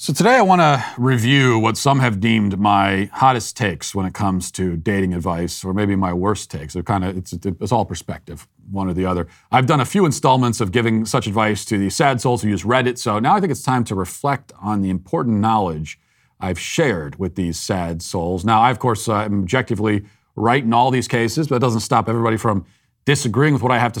So today I want to review what some have deemed my hottest takes when it comes to dating advice, or maybe my worst takes. They're kind of it's, it's all perspective, one or the other. I've done a few installments of giving such advice to the sad souls who use Reddit, so now I think it's time to reflect on the important knowledge I've shared with these sad souls. Now, I of course uh, am objectively right in all these cases, but it doesn't stop everybody from disagreeing with what I have to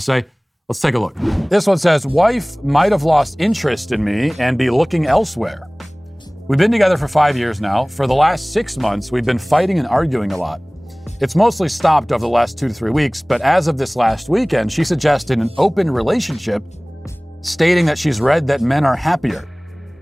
say. Let's take a look. This one says, "Wife might have lost interest in me and be looking elsewhere." We've been together for five years now. For the last six months, we've been fighting and arguing a lot. It's mostly stopped over the last two to three weeks, but as of this last weekend, she suggested an open relationship, stating that she's read that men are happier.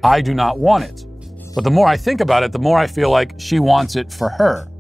I do not want it. But the more I think about it, the more I feel like she wants it for her.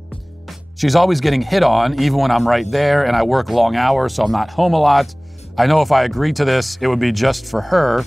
She's always getting hit on, even when I'm right there and I work long hours, so I'm not home a lot. I know if I agreed to this, it would be just for her,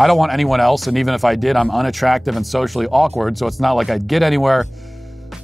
I don't want anyone else, and even if I did, I'm unattractive and socially awkward, so it's not like I'd get anywhere.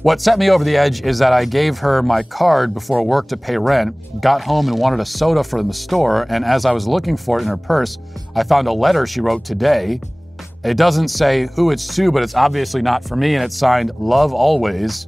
What set me over the edge is that I gave her my card before work to pay rent, got home and wanted a soda from the store, and as I was looking for it in her purse, I found a letter she wrote today. It doesn't say who it's to, but it's obviously not for me, and it's signed Love Always,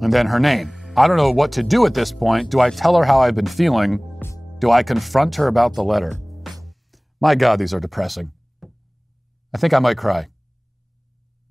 and then her name. I don't know what to do at this point. Do I tell her how I've been feeling? Do I confront her about the letter? My God, these are depressing. I think I might cry.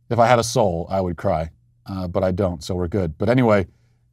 If I had a soul, I would cry, uh, but I don't, so we're good. But anyway,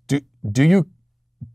do do you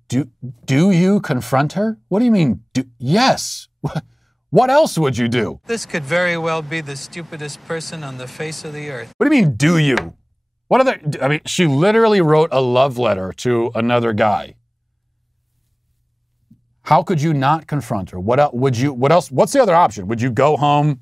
do do you confront her? What do you mean? Do, yes. What else would you do? This could very well be the stupidest person on the face of the earth. What do you mean? Do you? What other? I mean, she literally wrote a love letter to another guy. How could you not confront her? What else would you? What else? What's the other option? Would you go home?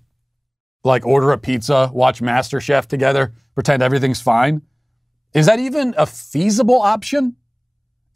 Like order a pizza, watch MasterChef together, pretend everything's fine? Is that even a feasible option?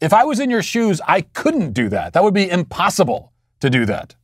If I was in your shoes, I couldn't do that. That would be impossible to do that.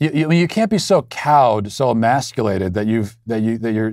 You, you, you can't be so cowed, so emasculated that you've that you that you're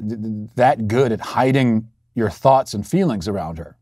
that good at hiding your thoughts and feelings around her.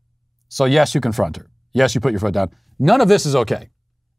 So yes, you confront her. Yes, you put your foot down. None of this is okay.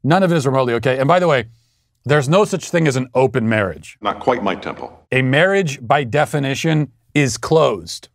None of it is remotely okay. And by the way, there's no such thing as an open marriage. Not quite my tempo. A marriage, by definition, is closed.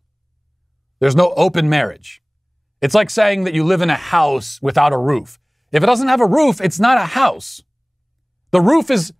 There's no open marriage. It's like saying that you live in a house without a roof. If it doesn't have a roof, it's not a house. The roof is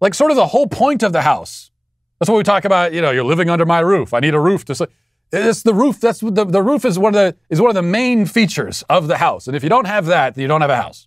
like sort of the whole point of the house. That's what we talk about. You know, you're living under my roof. I need a roof to sleep. It's the roof. That's the, the roof is one of the is one of the main features of the house. And if you don't have that, then you don't have a house.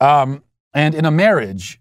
Um, and in a marriage,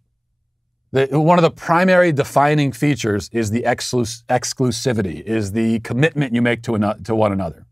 the, one of the primary defining features is the exclus- exclusivity, is the commitment you make to, an- to one another.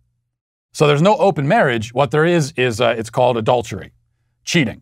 So there's no open marriage. What there is is uh, it's called adultery, cheating.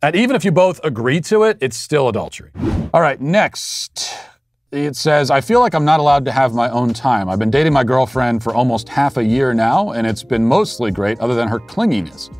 And even if you both agree to it, it's still adultery. All right, next. It says, I feel like I'm not allowed to have my own time. I've been dating my girlfriend for almost half a year now, and it's been mostly great, other than her clinginess.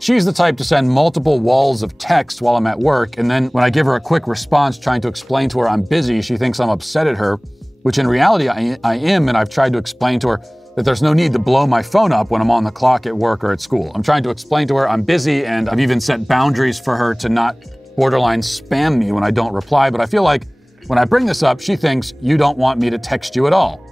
She's the type to send multiple walls of text while I'm at work, and then when I give her a quick response trying to explain to her I'm busy, she thinks I'm upset at her, which in reality I, I am, and I've tried to explain to her that there's no need to blow my phone up when I'm on the clock at work or at school. I'm trying to explain to her I'm busy, and I've even set boundaries for her to not borderline spam me when I don't reply, but I feel like when I bring this up, she thinks you don't want me to text you at all.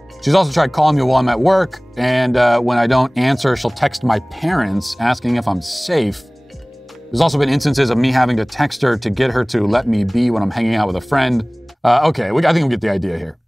She's also tried calling me while I'm at work, and uh, when I don't answer, she'll text my parents asking if I'm safe. There's also been instances of me having to text her to get her to let me be when I'm hanging out with a friend. Uh, okay, we, I think we get the idea here.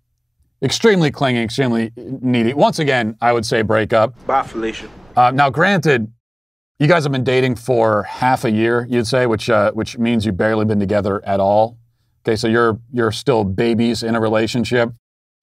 Extremely clingy, extremely needy. Once again, I would say break up. Bye, Felicia. Uh, now, granted, you guys have been dating for half a year, you'd say, which uh, which means you've barely been together at all. Okay, so you're you're still babies in a relationship.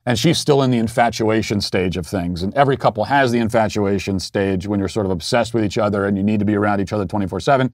And she's still in the infatuation stage of things. And every couple has the infatuation stage when you're sort of obsessed with each other and you need to be around each other 24 7,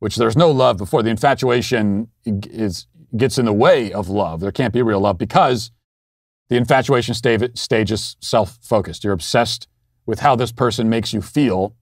which there's no love before. The infatuation is, gets in the way of love. There can't be real love because the infatuation stage, stage is self focused. You're obsessed with how this person makes you feel.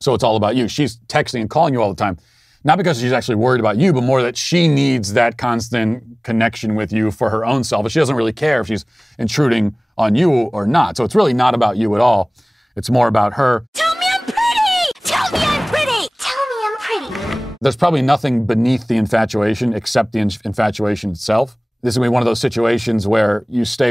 So it's all about you. She's texting and calling you all the time. Not because she's actually worried about you, but more that she needs that constant connection with you for her own self. She doesn't really care if she's intruding on you or not. So it's really not about you at all. It's more about her. Tell me I'm pretty! Tell me I'm pretty! Tell me I'm pretty! There's probably nothing beneath the infatuation except the infatuation itself. This is going to be one of those situations where you stay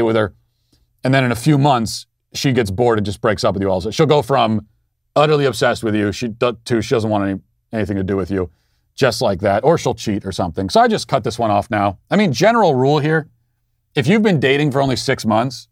with her And then in a few months, she gets bored and just breaks up with you also. She'll go from utterly obsessed with you she, to she doesn't want any, anything to do with you, just like that. Or she'll cheat or something. So I just cut this one off now. I mean, general rule here if you've been dating for only six months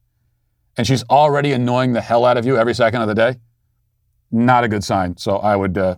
and she's already annoying the hell out of you every second of the day, not a good sign. So I would uh,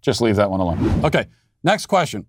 just leave that one alone. Okay, next question.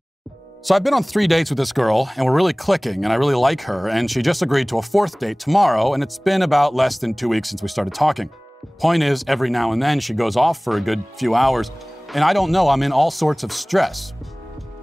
So I've been on three dates with this girl, and we're really clicking, and I really like her, and she just agreed to a fourth date tomorrow, and it's been about less than two weeks since we started talking. Point is, every now and then she goes off for a good few hours, and I don't know, I'm in all sorts of stress.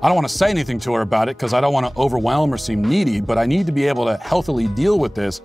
I don't want to say anything to her about it because I don't want to overwhelm or seem needy, but I need to be able to healthily deal with this.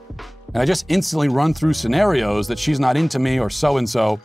And I just instantly run through scenarios that she's not into me or so and so.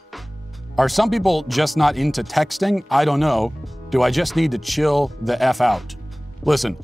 Are some people just not into texting? I don't know. Do I just need to chill the F out? Listen,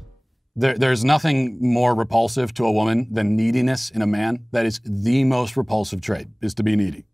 there, there's nothing more repulsive to a woman than neediness in a man. That is the most repulsive trait, is to be needy.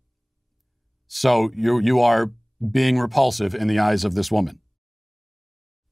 So you, you are being repulsive in the eyes of this woman.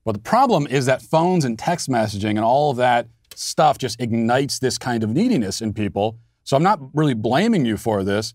But the problem is that phones and text messaging and all of that stuff just ignites this kind of neediness in people. So I'm not really blaming you for this.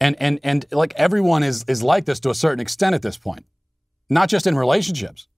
And, and, and like everyone is, is like this to a certain extent at this point, not just in relationships.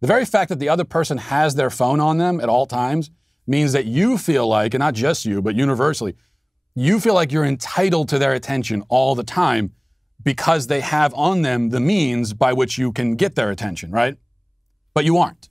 The very fact that the other person has their phone on them at all times means that you feel like, and not just you, but universally, you feel like you're entitled to their attention all the time because they have on them the means by which you can get their attention, right? But you aren't.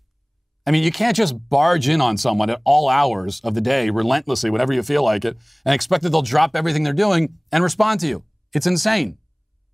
I mean, you can't just barge in on someone at all hours of the day, relentlessly, whenever you feel like it, and expect that they'll drop everything they're doing and respond to you. It's insane.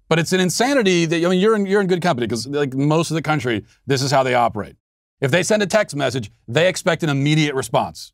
But it's an insanity that I mean, you're in, you're in good company because like most of the country, this is how they operate. If they send a text message, they expect an immediate response.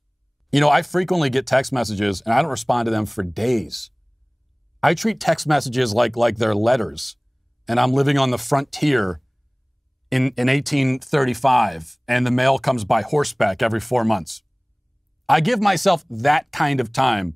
You know, I frequently get text messages and I don't respond to them for days. I treat text messages like like they're letters, and I'm living on the frontier in, in 1835, and the mail comes by horseback every four months. I give myself that kind of time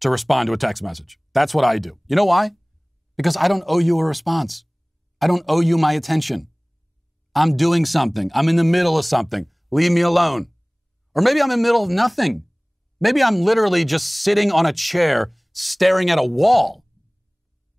to respond to a text message. That's what I do. You know why? Because I don't owe you a response. I don't owe you my attention. I'm doing something. I'm in the middle of something. Leave me alone. Or maybe I'm in the middle of nothing. Maybe I'm literally just sitting on a chair staring at a wall.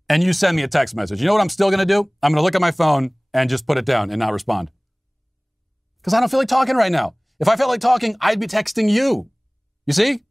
And you send me a text message. You know what I'm still going to do? I'm going to look at my phone and just put it down and not respond. Because I don't feel like talking right now. If I felt like talking, I'd be texting you. You see?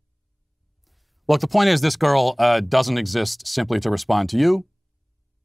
Look, the point is, this girl uh, doesn't exist simply to respond to you.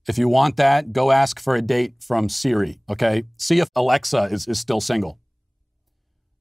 If you want that, go ask for a date from Siri, okay? See if Alexa is, is still single.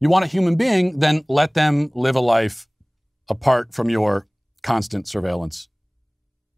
You want a human being, then let them live a life apart from your constant surveillance.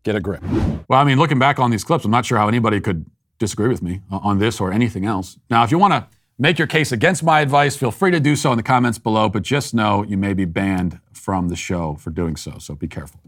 Get a grip. Well, I mean, looking back on these clips, I'm not sure how anybody could disagree with me uh, on this or anything else. Now, if you want to make your case against my advice, feel free to do so in the comments below, but just know you may be banned from the show for doing so, so be careful.